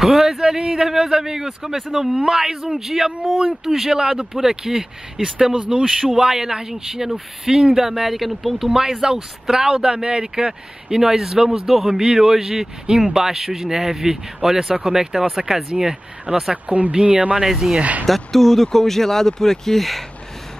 Coisa linda, meus amigos! Começando mais um dia muito gelado por aqui. Estamos no Ushuaia, na Argentina, no fim da América, no ponto mais austral da América. E nós vamos dormir hoje embaixo de neve. Olha só como é que tá a nossa casinha, a nossa combinha, a manezinha. Tá tudo congelado por aqui.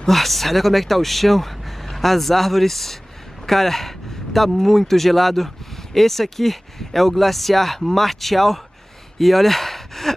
Nossa, olha como é que tá o chão, as árvores. Cara, tá muito gelado. Esse aqui é o glaciar Martial e olha,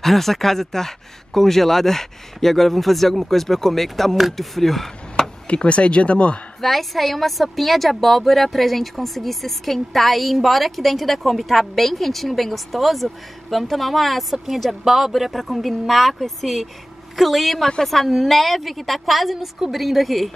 a nossa casa tá congelada e agora vamos fazer alguma coisa para comer que tá muito frio. O que, que vai sair adianta, amor? Vai sair uma sopinha de abóbora pra gente conseguir se esquentar e embora aqui dentro da Kombi tá bem quentinho, bem gostoso, vamos tomar uma sopinha de abóbora pra combinar com esse clima, com essa neve que tá quase nos cobrindo aqui.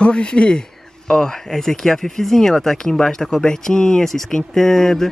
Ô, Fifi, ó, essa aqui é a Fifizinha, ela tá aqui embaixo da cobertinha, se esquentando,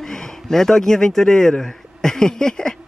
né, doguinho aventureiro?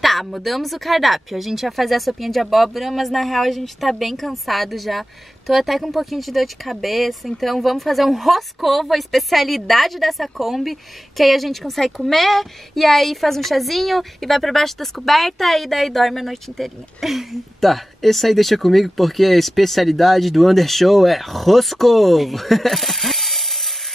Tá, mudamos o cardápio. A gente ia fazer a sopinha de abóbora, mas na real a gente tá bem cansado já. Tô até com um pouquinho de dor de cabeça, então vamos fazer um roscovo, a especialidade dessa Kombi, que aí a gente consegue comer, e aí faz um chazinho, e vai pra baixo das cobertas, e daí dorme a noite inteirinha. Tá, esse aí deixa comigo porque a especialidade do Undershow é roscovo.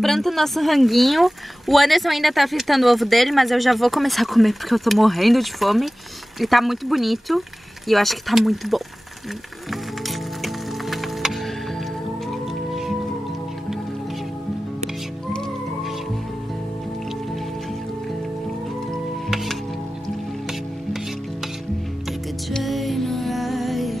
Hum. Ficou pronto o nosso ranguinho. O Anderson ainda tá fritando o ovo dele, mas eu já vou começar a comer porque eu tô morrendo de fome. E tá muito bonito. E eu acho que tá muito bom.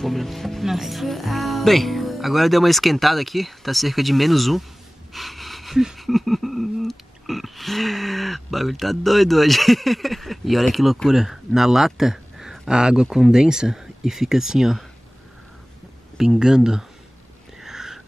Fome, né? hours. Bem, agora deu uma esquentada aqui, tá cerca de menos um. o bagulho tá doido hoje. e olha que loucura, na lata a água condensa e fica assim, ó, pingando.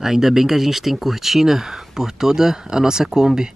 Ainda bem que a gente tem cortina por toda a nossa Kombi.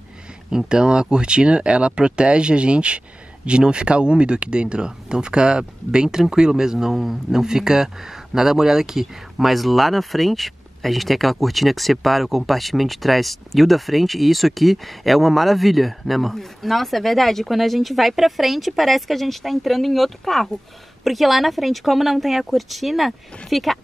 Então a cortina, ela protege a gente de não ficar úmido aqui dentro, ó. Então fica bem tranquilo mesmo, não, não fica nada molhado aqui. Mas lá na frente, a gente tem aquela cortina que separa o compartimento de trás e o da frente, e isso aqui é uma maravilha, né, amor? Nossa, é verdade. Quando a gente vai pra frente, parece que a gente tá entrando em outro carro. Porque lá na frente, como não tem a cortina, fica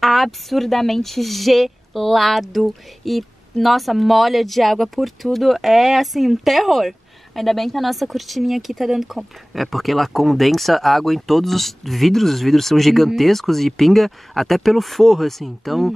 absurdamente gelado. E, nossa, molha de água por tudo. É, assim, um terror. Ainda bem que a nossa cortininha aqui tá dando conta. É porque ela condensa água em todos os vidros, os vidros são gigantescos e pinga até pelo forro, assim. Então,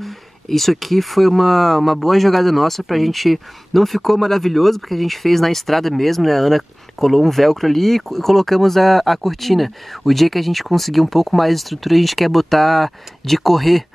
isso aqui foi uma, uma boa jogada nossa pra gente. Não ficou maravilhoso, porque a gente fez na estrada mesmo, né? A Ana colou um velcro ali e co- colocamos a, a cortina. O dia que a gente conseguir um pouco mais de estrutura, a gente quer botar de correr,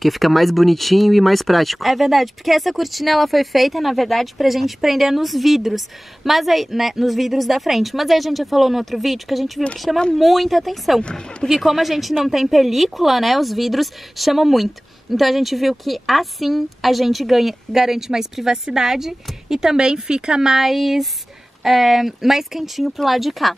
que fica mais bonitinho e mais prático. É verdade, porque essa cortina ela foi feita, na verdade, pra gente prender nos vidros. Mas aí, né, nos vidros da frente. Mas aí a gente já falou no outro vídeo que a gente viu que chama muita atenção. Porque como a gente não tem película, né, os vidros chamam muito. Então a gente viu que assim a gente ganha, garante mais privacidade e também fica mais, é, mais quentinho pro lado de cá.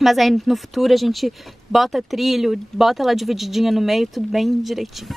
Mas aí no futuro a gente bota trilho, bota ela divididinha no meio, tudo bem direitinho.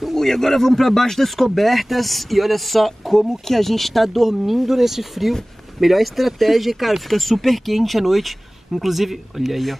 Ui, agora vamos para baixo das cobertas e olha só como que a gente tá dormindo nesse frio. Melhor estratégia, cara, fica super quente à noite. Inclusive, olha aí, ó.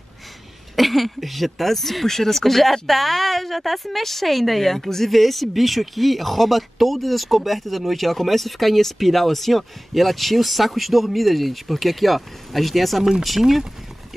Já tá se puxando as cobertas. Já tá, já tá se mexendo aí, É, ó. inclusive esse bicho aqui rouba todas as cobertas à noite. Ela começa a ficar em espiral assim, ó, e ela tira o saco de dormida, gente. Porque aqui, ó, a gente tem essa mantinha.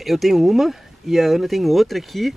Eu tenho uma e a Ana tem outra aqui.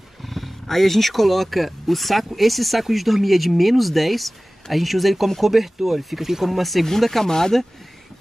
Aí a gente coloca o saco, esse saco de dormir é de menos 10. a gente usa ele como cobertor. Ele fica aqui como uma segunda camada.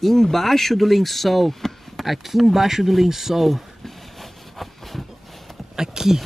E embaixo do lençol, aqui embaixo do lençol, aqui,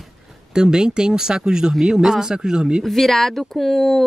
também tem um saco de dormir, o mesmo Ó. saco de dormir. Virado com,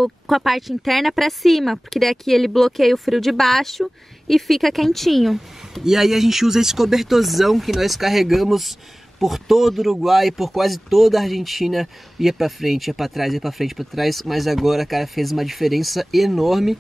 o- com a parte interna pra cima, porque daqui ele bloqueia o frio de baixo e fica quentinho. E aí a gente usa esse cobertorzão que nós carregamos por todo o Uruguai, por quase toda a Argentina. Ia pra frente, ia pra trás, ia pra frente, pra trás. Mas agora, cara, fez uma diferença enorme.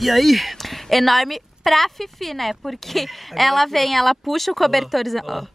E aí, Enorme pra Fifi, né? Porque ela vem, ela puxa o cobertorzão. Ó. ó.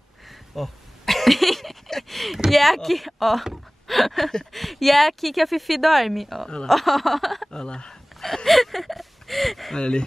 E é aqui, ó. e é aqui que a Fifi dorme, ó. Olha lá. Olha lá. Olha ali.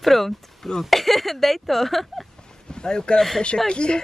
Pronto. Pronto. Deitou. Aí o cara fecha aqui.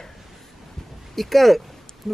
E cara,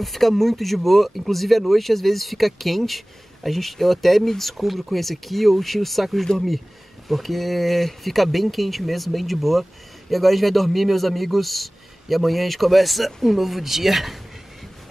fica muito de boa. Inclusive à noite às vezes fica quente. A gente, eu até me descubro com esse aqui ou tiro o saco de dormir. Porque fica bem quente mesmo, bem de boa. E agora a gente vai dormir, meus amigos. E amanhã a gente começa um novo dia.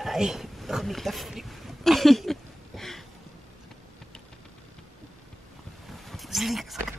Ai, dormir tá frio. Desliga essa câmera.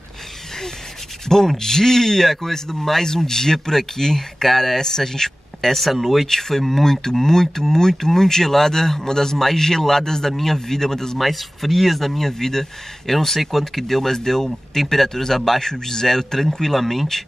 Bom dia! Começando mais um dia por aqui. Cara, essa gente essa noite foi muito, muito, muito, muito gelada, uma das mais geladas da minha vida, uma das mais frias da minha vida. Eu não sei quanto que deu, mas deu temperaturas abaixo de zero tranquilamente.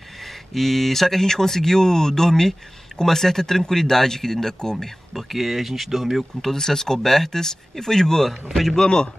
E só que a gente conseguiu dormir com uma certa tranquilidade aqui dentro da Kombi, porque a gente dormiu com todas essas cobertas e foi de boa. Foi de boa, amor?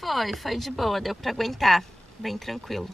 Foi, foi de boa, deu pra aguentar. Bem tranquilo.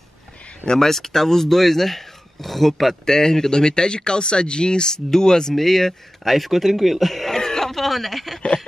Ainda mais que tava os dois, né? Roupa térmica, dormi até de calça jeans, duas meias, aí ficou tranquilo. Ficou bom, né?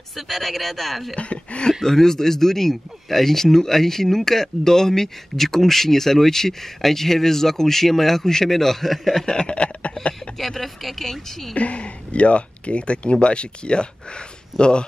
Super agradável. Dormi os dois durinho. A gente, a gente nunca dorme de conchinha. Essa noite a gente revezou a conchinha maior, a conchinha menor. Que é pra ficar quentinho. E ó, quem tá aqui embaixo aqui, ó. Ó,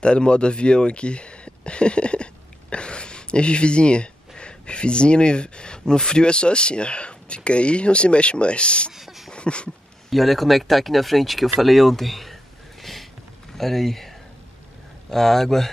tá no modo avião aqui. e Fifizinha? Fifizinha no, no frio é só assim, ó. Fica aí não se mexe mais. e olha como é que tá aqui na frente que eu falei ontem. Olha aí. A água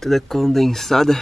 toda condensada.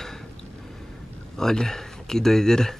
Olha que doideira.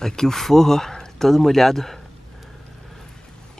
Aqui o forro, ó, todo molhado.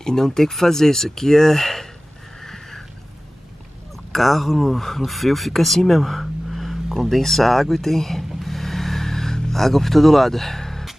E não tem o que fazer, isso aqui é. O carro no, no frio fica assim mesmo. Condensa água e tem água por todo lado.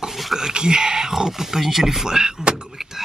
Colocar aqui roupa pra gente ali fora. Vamos ver como é que tá.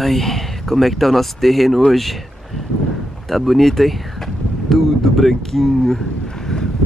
Aí, como é que tá o nosso terreno hoje? Tá bonito, hein? Tudo branquinho.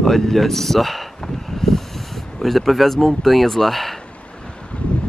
Olha só. Hoje dá pra ver as montanhas lá.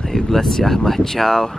Aí o glaciar Marchal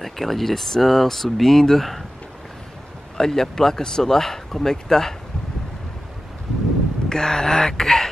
naquela direção, subindo. Olha a placa solar, como é que tá? Caraca!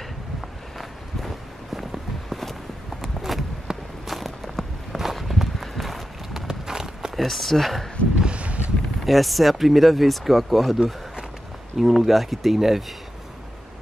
Essa essa é a primeira vez que eu acordo em um lugar que tem neve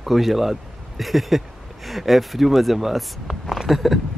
congelado. é frio, mas é massa.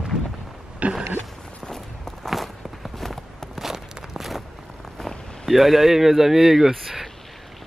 E olha aí, meus amigos,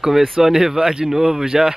começou a nevar de novo já.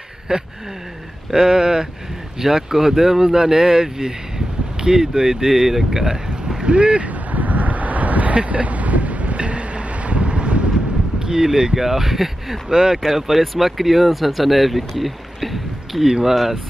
Ah, já acordamos na neve. Que doideira, cara. Que legal. Ah, cara, eu pareço uma criança nessa neve aqui. Que massa.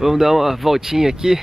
Vamos dar uma voltinha aqui,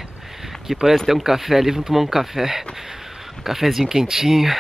que parece ter um café ali. Vamos tomar um café. Um cafezinho quentinho.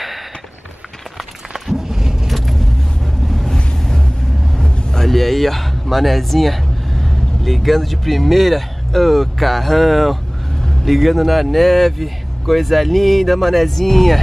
Olha aí, ó, manezinha ligando de primeira. Ô carrão, ligando na neve. Coisa linda, manezinha.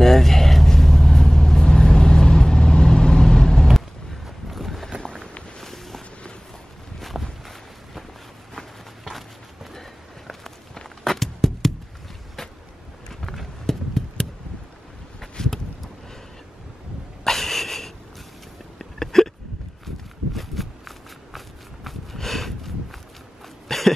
9.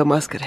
a máscara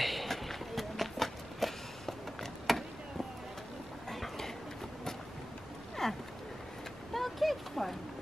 ah, então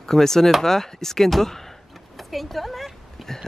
Começou a nevar, esquentou. Esquentou, né?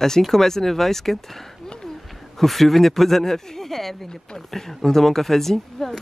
Assim que começa a nevar, esquenta. Uhum. O frio vem depois da neve. É, vem depois. Vamos tomar um cafezinho? Vamos.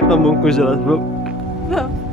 a mão congelada, vamos? Vamos.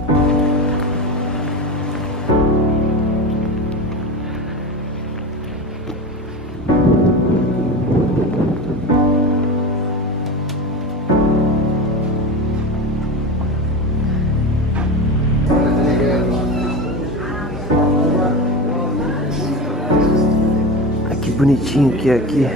Bonitinho que é aqui.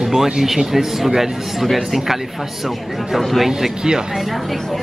O bom é que a gente entra nesses lugares, esses lugares tem calefação. Então tu entra aqui, ó,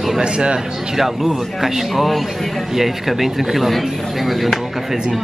começa a tirar a luva, cachecol e aí fica bem tranquilão. Vamos tomar um cafezinho.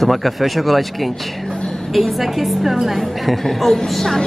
Tomar café ou chocolate quente? Eis a questão, né? Ou chá.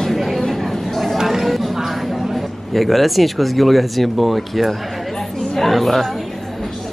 E agora sim a gente conseguiu um lugarzinho bom aqui, ó. Olha lá.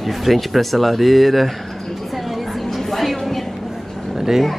De frente pra essa lareira. Aí.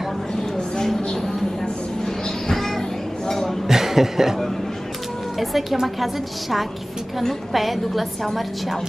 Essa aqui é uma casa de chá que fica no pé do Glacial Martial.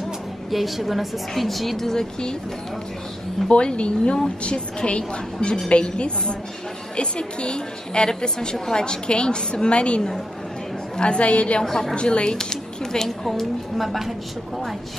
E aí chegou nossos pedidos aqui. Bolinho, cheesecake de Baileys. Esse aqui era pra ser um chocolate quente submarino. Mas aí ele é um copo de leite que vem com uma barra de chocolate.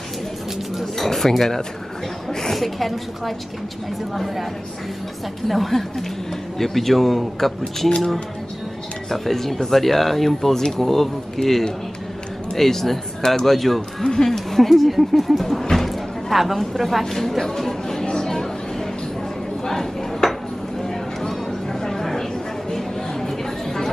Foi enganado. Achei que era um chocolate quente mais elaborado. Só que não. Eu pedi um cappuccino, cafezinho pra variar e um pãozinho com ovo, porque é isso, né? O cara gosta de ovo. Tá, vamos provar aqui então.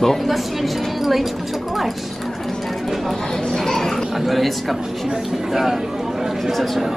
Bom, Um gostinho de leite com chocolate. agora esse cappuccino aqui tá sensacional.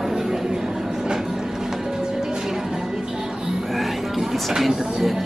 Ai, aquele que esquenta por dentro.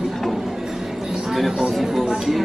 Muito bom. Vou comer meu pãozinho com ovo aqui.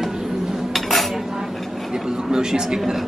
Depois vou comer o cheesecake dela.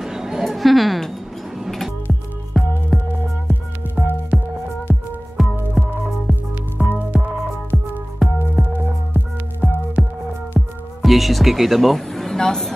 E aí, cheesecake aí, tá bom? Nossa,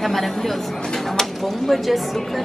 tá maravilhoso. É uma bomba de açúcar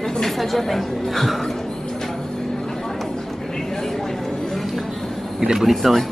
pra começar o dia bem. Ele é bonitão, hein?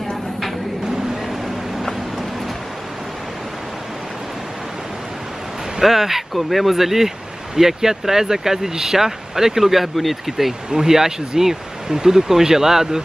Ah, comemos ali e aqui atrás da casa de chá, olha que lugar bonito que tem. Um riachozinho com tudo congelado.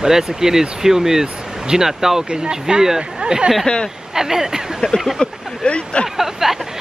Parece aqueles filmes de Natal que a gente via. É verdade. Eita!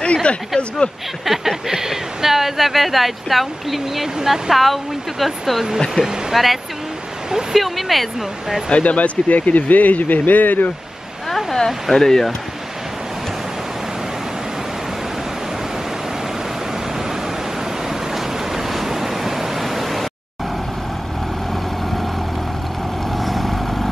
Eita, cascou! Não, mas é verdade, tá um climinha de Natal muito gostoso. Parece um, um filme mesmo. Ainda mais que tem aquele verde, vermelho. Aham. Olha aí, ó.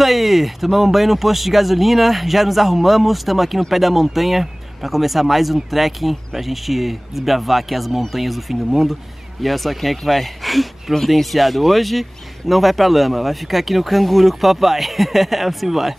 Isso aí, tomamos um banho no posto de gasolina, já nos arrumamos, estamos aqui no pé da montanha para começar mais um trekking pra gente desbravar aqui as montanhas do fim do mundo. E olha só quem é que vai providenciado hoje, não vai pra lama, vai ficar aqui no canguru com o papai. Vamos embora.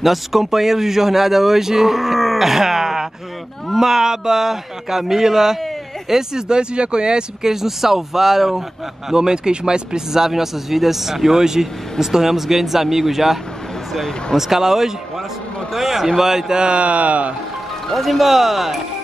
Nossos companheiros de jornada hoje, Maba, Camila, esses dois você já conhece porque eles nos salvaram no momento que a gente mais precisava em nossas vidas e hoje nos tornamos grandes amigos já. Isso aí. Vamos escalar hoje? Bora subir montanha? Simbora então! Vamos embora!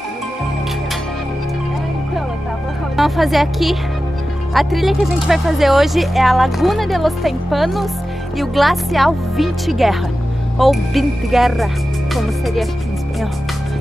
Vamos fazer aqui. A trilha que a gente vai fazer hoje é a Laguna de los Tempanos e o Glacial 20 Guerra. Ou 20 Guerra, como seria acho que em espanhol.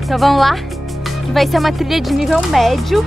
Então vamos lá, que vai ser uma trilha de nível médio.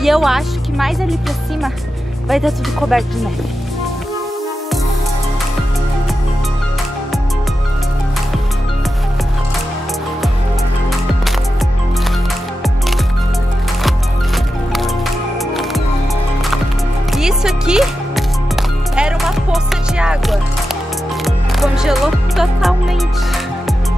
E eu acho que mais ali pra cima vai estar tudo coberto de neve.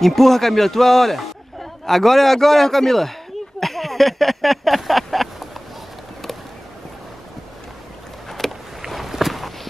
Empurra, Camila, tua hora. Agora é agora, Camila.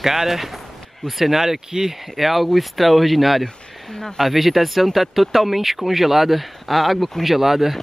Cara, o cenário aqui é algo extraordinário. Nossa. A vegetação tá totalmente congelada, a água congelada.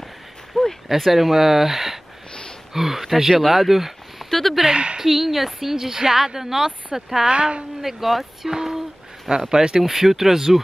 Essa era uma. Uh, tá gelado. Tudo branquinho, assim, de jada. Nossa, tá um negócio... Ah, parece que tem um filtro azul.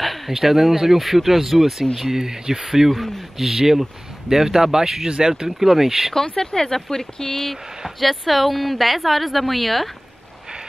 A gente tá andando sobre um filtro azul, assim, de, de frio, de gelo. Deve estar abaixo de zero tranquilamente. Com certeza, porque já são 10 horas da manhã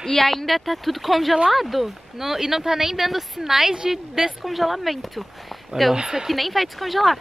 e ainda tá tudo congelado. Não- e não tá nem dando sinais de descongelamento. Vai Então lá. isso aqui nem vai descongelar.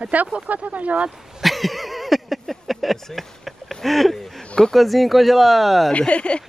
Até o cocô tá congelado. Cocôzinho congelado.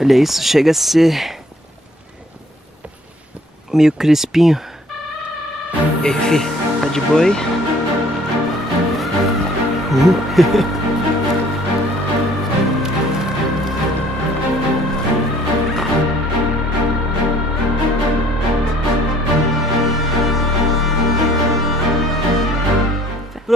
Olha isso, chega a ser meio crispinho. E aí, Fi, tá de boa aí?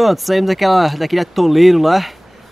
Pronto, saímos daquela, daquele atoleiro lá.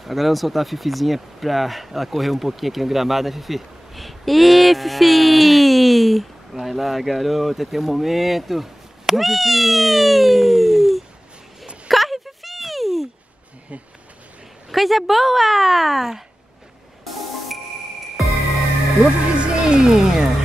Agora vamos soltar a Fifizinha pra ela correr um pouquinho aqui no gramado, né, Fifi? Ih, Fifi! Vai lá, garota, tem um momento. Vamos, Fifi! Corre, Fifi! Coisa boa! Vamos, Fifizinha!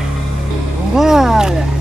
Vambora!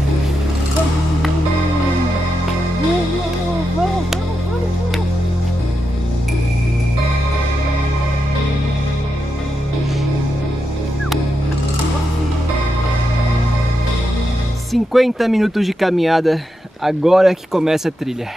Cinquenta minutos de caminhada, agora que começa a trilha.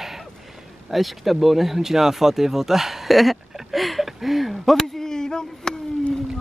Acho que tá bom, né? Vamos tirar uma foto aí e voltar? vamos, Fifi! Vamos, Fifi!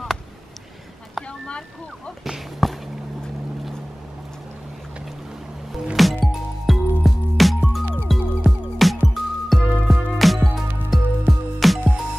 Aqui é o Marco.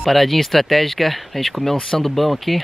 Paradinha estratégica pra gente comer um sandubão aqui.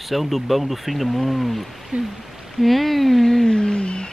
Sandubão do fim do mundo. Hum. Hum.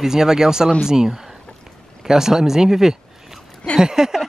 Vizinha vai ganhar um salamezinho. Quer um salamezinho, Vivi?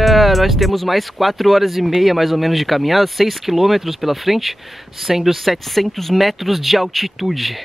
Agora nós temos mais 4 horas e meia mais ou menos de caminhada, 6 quilômetros pela frente, sendo 700 metros de altitude.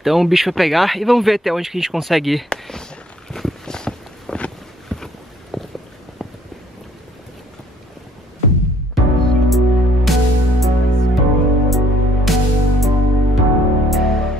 Então o bicho vai pegar e vamos ver até onde que a gente consegue ir.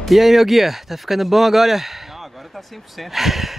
E aí, meu guia, tá ficando bom agora? Não, agora tá 100%.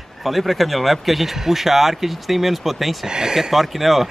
Falei pra Camila, não é porque a gente puxa ar que a gente tem menos potência. Aqui é torque, né? ó?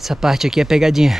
Essa parte aqui é pegadinha.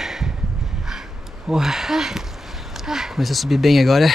Começou a subir bem agora.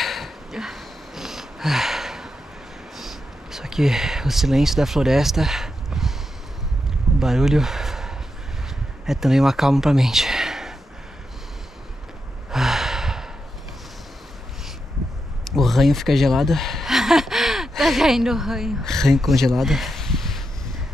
Só que o silêncio da floresta, o barulho é também uma calma pra mente. O ranho fica gelado, Tá caindo o ranho. ranho congelado.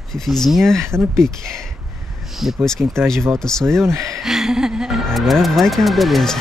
Fifizinha tá no pique. Depois quem traz de volta sou eu, né? Agora vai que é uma beleza.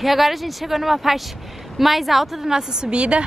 E agora a gente chegou numa parte mais alta da nossa subida.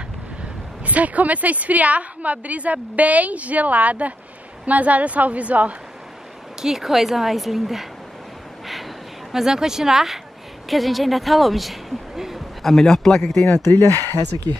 Só que começou a esfriar, uma brisa bem gelada. Mas olha só o visual. Que coisa mais linda. Mas vamos continuar, que a gente ainda tá longe. A melhor placa que tem na trilha é essa aqui.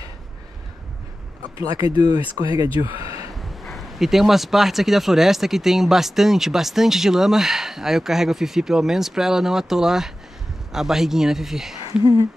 Placa do escorregadio. E tem umas partes aqui da floresta que tem bastante, bastante de lama. Aí eu carrego a Fifi pelo menos pra ela não atolar a barriguinha, né, Fifi?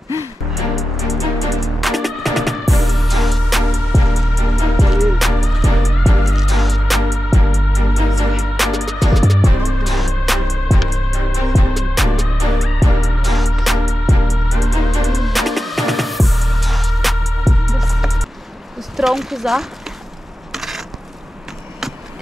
troncos, ó.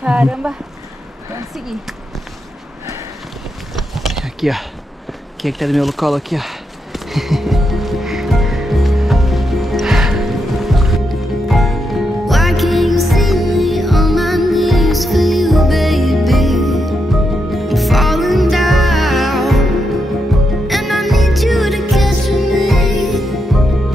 Caramba. Vamos seguir. Aqui, ó. Quem é que tá no meu colo aqui, ó?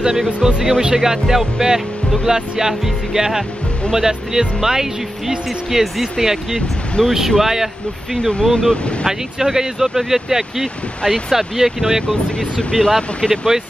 Meus amigos, conseguimos chegar até o pé do glaciar Vince Guerra, uma das trilhas mais difíceis que existem aqui no Ushuaia, no fim do mundo. A gente se organizou para vir até aqui, a gente sabia que não ia conseguir subir lá, porque depois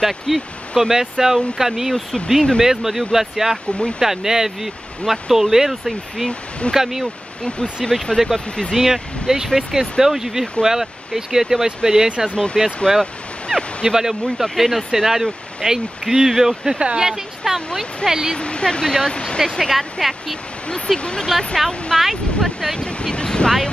daqui começa um caminho subindo mesmo ali o glaciar, com muita neve, um atoleiro sem fim, um caminho impossível de fazer com a Fifizinha, e a gente fez questão de vir com ela, que a gente queria ter uma experiência nas montanhas com ela, e valeu muito a pena, o cenário é incrível. E a gente tá muito feliz, muito orgulhoso de ter chegado até aqui no segundo glacial mais importante aqui do Ushuaia, o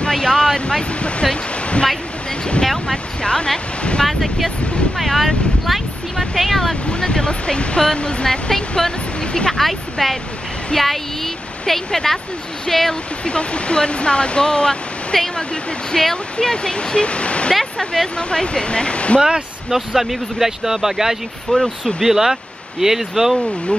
maior, o mais importante, o mais importante é o Martial, né? Mas aqui é o segundo maior, lá em cima tem a Laguna de los Tempanos, né? Tempano significa iceberg, e aí tem pedaços de gelo que ficam flutuando na lagoa, tem uma gruta de gelo que a gente dessa vez não vai ver, né? Mas nossos amigos do Gratidão à Bagagem foram subir lá e eles vão no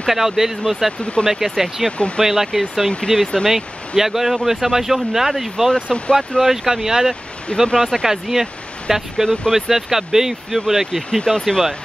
canal deles mostrar tudo como é que é certinho. Acompanhem lá que eles são incríveis também. E agora vamos começar uma jornada de volta, são 4 horas de caminhada e vamos pra nossa casinha. Tá ficando, começando a ficar bem frio por aqui. Então simbora.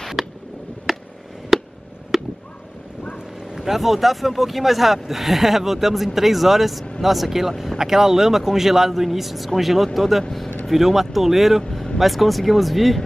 Pra voltar foi um pouquinho mais rápido. Voltamos em 3 horas. Nossa, aquela, aquela lama congelada do início descongelou toda, virou um atoleiro, mas conseguimos vir.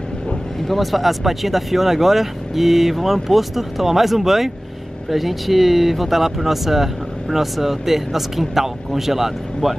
Limpamos as, as patinhas da Fiona agora e vamos lá no posto tomar mais um banho pra gente voltar lá pro, nossa, pro nosso, ter, nosso quintal congelado. Bora.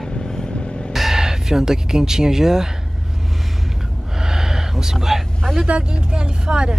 Fiona tá aqui quentinha já. Vamos embora. Olha o doguinho que tem ali fora.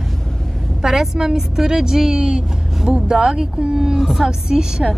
Parece uma mistura de bulldog com salsicha.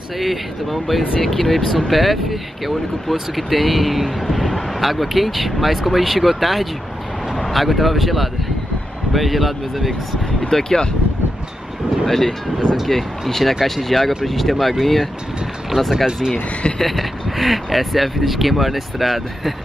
Isso aí, tomar um banhozinho aqui no YPF, que é o único posto que tem água quente, mas como a gente chegou tarde, a água tava gelada. Banho gelado, meus amigos. E tô aqui, ó. Ali, fazendo o quê? Enchendo a caixa de água pra gente ter uma aguinha na nossa casinha. Essa é a vida de quem mora na estrada.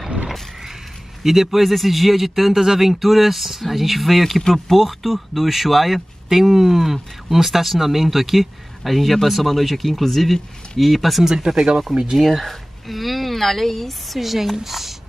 E depois desse dia de tantas aventuras, a gente veio aqui pro porto do Ushuaia. Tem um, um estacionamento aqui. A gente já passou uma noite aqui, inclusive. E passamos ali pra pegar uma comidinha. Hum, olha isso, gente.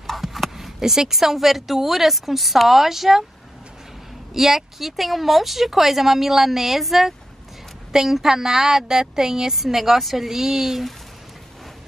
Esse aqui são verduras com soja. E aqui tem um monte de coisa. Uma milanesa, tem empanada, tem esse negócio ali.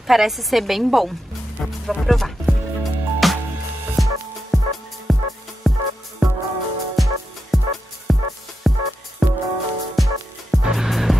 Parece ser bem bom. Vamos provar.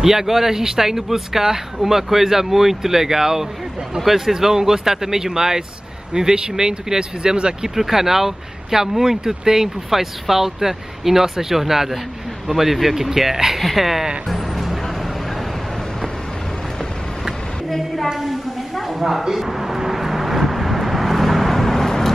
E agora a gente tá indo buscar uma coisa muito legal. Uma coisa que vocês vão gostar também demais. Um investimento que nós fizemos aqui pro canal, que há muito tempo faz falta em nossa jornada. Vamos ali ver o que, que é.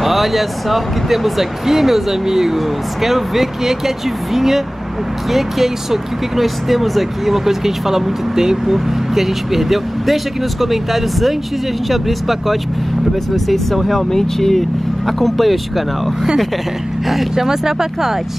Olha só o que temos aqui, meus amigos. Quero ver quem é que adivinha o que é que é isso aqui, o que é que nós temos aqui. Uma coisa que a gente fala há muito tempo, que a gente perdeu. Deixa aqui nos comentários antes de a gente abrir esse pacote para ver se vocês são realmente acompanham este canal. Deixa eu mostrar o pacote.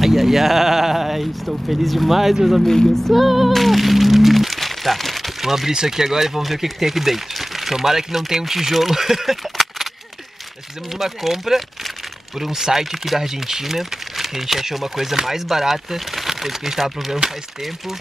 Ai, ai, ai, estou feliz demais, meus amigos. Ah! Tá, vamos abrir isso aqui agora e vamos ver o que, que tem aqui dentro. Tomara que não tenha um tijolo. Nós fizemos uma compra por um site aqui da Argentina, que a gente achou uma coisa mais barata, coisa que a gente estava procurando faz tempo.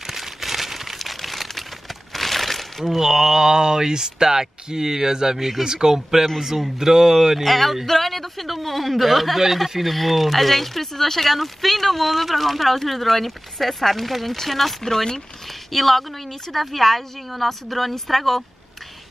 Uau, está aqui, meus amigos. Compramos um drone. É o drone do fim do mundo. É o drone do fim do mundo. A gente precisou chegar no fim do mundo pra comprar outro drone, porque vocês sabem que a gente tinha nosso drone e logo no início da viagem o nosso drone estragou.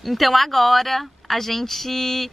Então agora a gente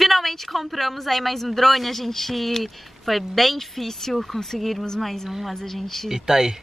Finalmente compramos aí mais um drone, a gente foi bem difícil conseguirmos mais um, mas a gente E tá aí.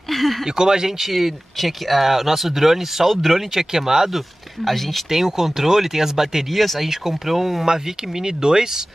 E como a gente tinha que. O nosso drone, só o drone tinha queimado, a gente tem o controle, tem as baterias, a gente comprou um Mavic Mini 2.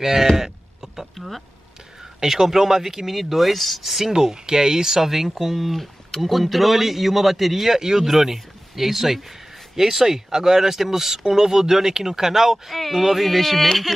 É. Opa. A gente comprou um Mavic Mini 2 single, que aí só vem com um controle drone. e uma bateria e o drone. E é isso aí. E é isso aí. Agora nós temos um novo drone aqui no canal, um novo investimento.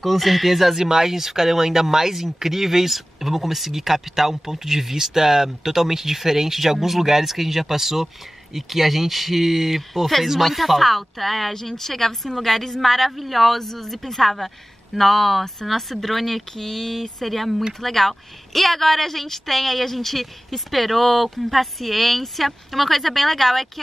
Com certeza as imagens ficarão ainda mais incríveis. Vamos conseguir captar um ponto de vista totalmente diferente de alguns lugares que a gente já passou e que a gente pô, fez, fez uma muita falta. falta. É, a gente chegava assim, em lugares maravilhosos e pensava, nossa, nosso drone aqui seria muito legal. E agora a gente tem aí, a gente esperou com paciência. Uma coisa bem legal é que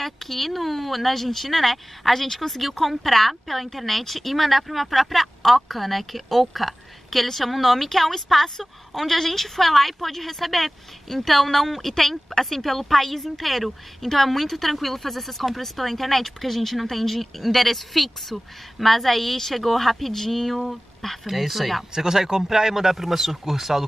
aqui no, na Argentina, né, a gente conseguiu comprar pela internet e mandar para uma própria OCA, né, que OCA, que eles chamam o nome, que é um espaço onde a gente foi lá e pôde receber. Então não. E tem, assim, pelo país inteiro. Então é muito tranquilo fazer essas compras pela internet, porque a gente não tem de- endereço fixo. Mas aí chegou rapidinho. Ah, foi É muito isso aí. legal. Você consegue comprar e mandar para uma sucursal do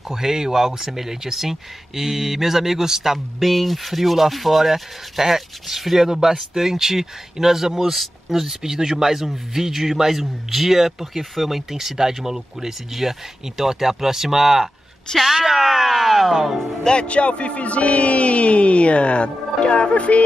correio, algo semelhante assim. E Uhum. meus amigos, tá bem frio lá fora, tá esfriando bastante e nós vamos nos despedindo de mais um vídeo, de mais um dia, porque foi uma intensidade, uma loucura esse dia. Então até a próxima. Tchau! Tchau! Dá tchau, Fifizinha! Tchau, Fifi!